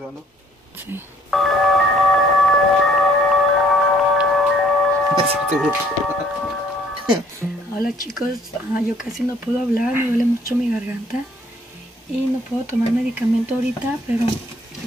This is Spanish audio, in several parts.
grabando? Sí. Hola chicos, Ah, yo casi no puedo hablar, me duele mucho mi garganta y no puedo tomar medicamento ahorita, pero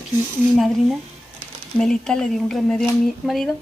aquí mi madrina, Melita, le dio un remedio a mi marido.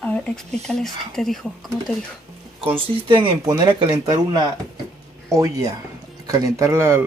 A ver, explícales qué te dijo, cómo te dijo. Consisten en poner a calentar una olla, calentarla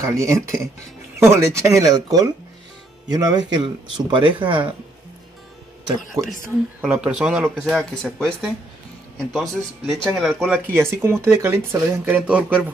caliente, o le echan el alcohol y una vez que el- su pareja se O la persona. la lo que sea, que se acueste, entonces le echan el alcohol aquí y así como ustedes caliente se lo dejan caer en todo el cuerpo.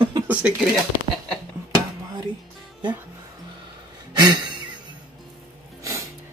no se crea. Madre. Ya.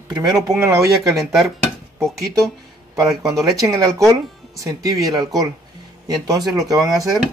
Primero pongan la olla a calentar poquito para que cuando le echen el alcohol se entibie el alcohol. Y entonces lo que van a hacer,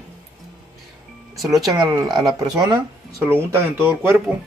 se lo echan al- a la persona, se lo untan en todo el cuerpo.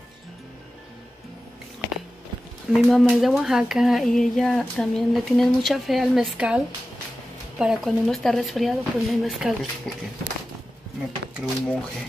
Mi mamá es de Oaxaca y ella también le tiene mucha fe al mezcal. Para cuando uno está resfriado, pues no hay mezcal. Pues porque me creo un monje.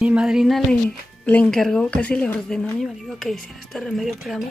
Mi madrina le, le encargó, casi le ordenó a mi marido que hiciera este remedio para mí.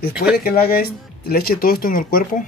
Después de que le haga es- le eche todo esto en el cuerpo,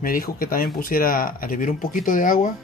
me dijo que también pusiera a hervir un poquito de agua,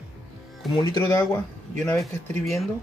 como un litro de agua, y una vez que esté hirviendo,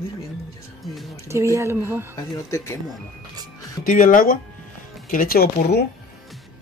hirviendo, ya se no Tibia a lo mejor. Así no te quemo, amor. Tibia el agua, que le eche vaporru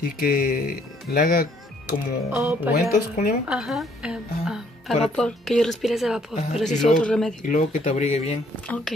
y que le haga como Oh, ungüentos con limón. Ajá, eh, Ajá, ah, a para- vapor, que yo respire ese vapor, Ajá, pero ese es luego- otro remedio. Y luego que te abrigue bien. Ok.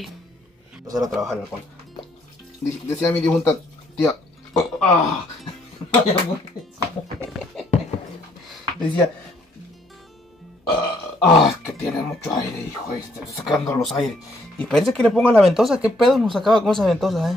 Empezar a trabajar el alcohol. Decía mi difunta tía. ¡Ah! Vaya. Decía. "Ah, que tiene mucho aire, hijo. Está sacando los aires. Y pensé que le ponga la ventosa. ¿Qué pedo nos sacaba con esa ventosa, eh?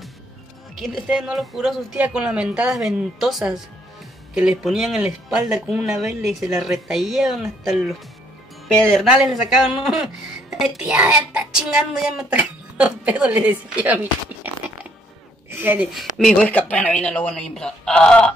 ¿Quién de ustedes no lo juró a sus tías con las mentadas ventosas que les ponían en la espalda con una vela y se la retallaban hasta los pedernales le sacaban, ¿no? Tía, ya está chingando, ya me está los pedos, le decía a mi tía. Ya Mi hijo es capaz, vino lo bueno y empezó. "Ah,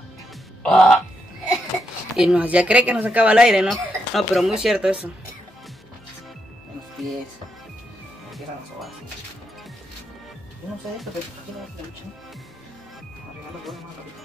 ah". Y nos hacía creer que nos sacaba el aire, ¿no? No, pero muy cierto eso. Los pies. Empiezan así. Yo no sé esto, pero ¿por qué no lo escuchan? Arriba lo ponemos más rápido.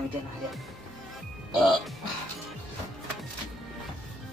Entiendo allá. Ah.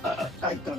Ah, Ay, todo.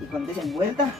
Y cuando dicen vuelta,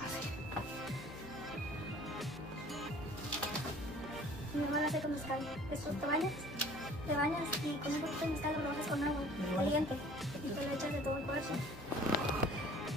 así. Mi hermana hace con mezcal. Eso, te bañas, te bañas y con un poquito de mezcal lo rebajas con agua caliente y te lo echas de todo el cuerpo.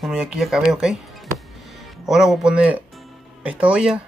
Bueno, y aquí ya acabé, ¿ok? Ahora voy a poner esta olla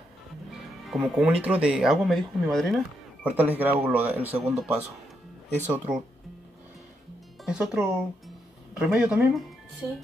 como con un litro de agua, me dijo mi madrina. Ahorita les grabo lo- el segundo paso. Es otro. Es otro remedio también, ¿no? Sí.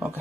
Ok.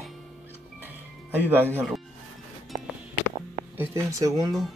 Ahí va, dice el Este es el segundo.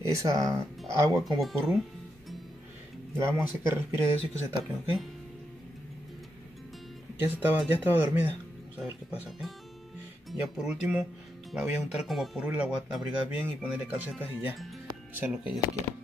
Esa agua con vaporru. Le vamos a hacer que respire de eso y que se tape, ¿ok? Ya, estaba, ya estaba dormida. Vamos a ver qué pasa, ¿ok? Ya por último, la voy a juntar con vaporru y la voy a abrigar bien y ponerle calcetas y ya. Es lo que ellos quieran.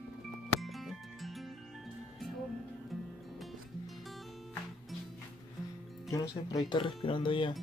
Yo no sé, pero ahí está respirando ya.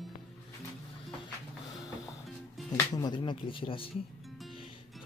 Me dijo madrina que le hiciera así.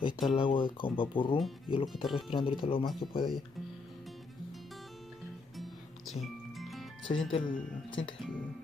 Ahí está el agua con vaporru. Y es lo que está respirando ahorita lo más que pueda ya. Se siente el. Siente el.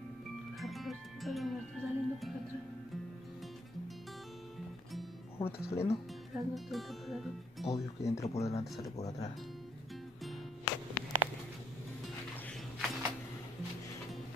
Pero me está saliendo por atrás. ¿Cómo está. Obvio que entra por delante, sale por atrás.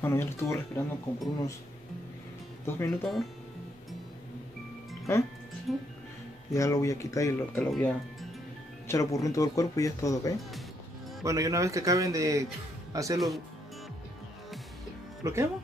Bueno, ya lo estuvo respirando como por unos dos minutos. ¿Eh? Sí. Ya lo voy a quitar y lo, te lo voy a echar por todo el cuerpo y ya es todo, ¿ok? Bueno, y una vez que acaben de hacerlo... ¿Lo que hago?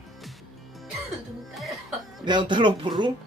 De untar los purrú.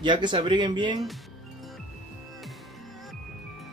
Ya que se abriguen bien.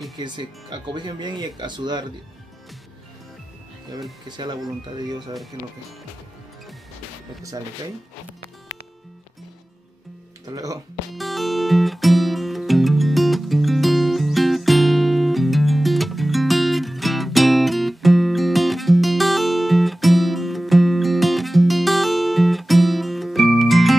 Y que se acobijen bien y a sudar. Y a ver que sea la voluntad de Dios, a ver qué es lo que, lo que sale, ¿ok? Hasta luego.